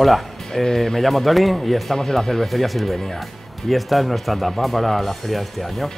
Hola, eh, me llamo Tony y estamos en la cervecería Silvenia. Y esta es nuestra tapa para la feria de este año.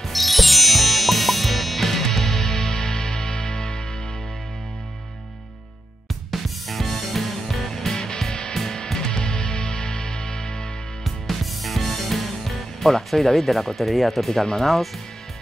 Hola, soy David de la Cotelería Tropical Manaos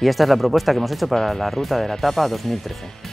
y esta es la propuesta que hemos hecho para la ruta de la tapa 2013.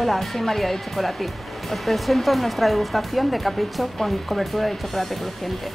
Hola, soy María de Chocolatín. Os presento nuestra degustación de capricho con cobertura de chocolate crujiente.